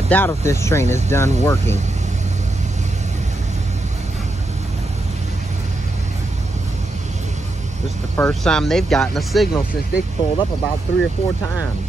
I doubt if this train is done working. This is the first time they've gotten a signal since they pulled up about three or four times.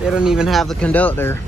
They don't even have the conductor.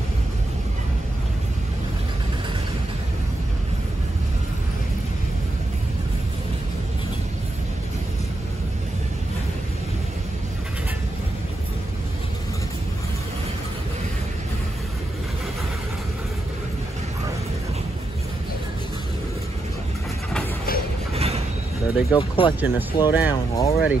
There they go clutching to slow down already.